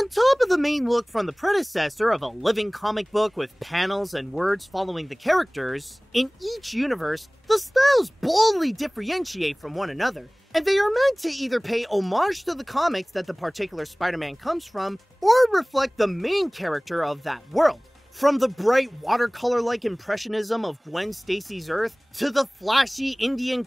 On top of the main look from the predecessor of a living comic book with panels and words following the characters, in each universe, the styles boldly differentiate from one another, and they are meant to either pay homage to the comics that the particular Spider Man comes from, or reflect the main character of that world. From the bright watercolor like impressionism of Gwen Stacy's Earth, to the flashy Indian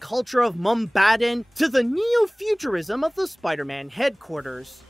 culture of Mumbattan, to the neo futurism of the Spider Man headquarters.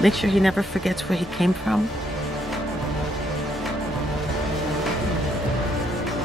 Make sure he never forgets where he came from.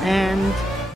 And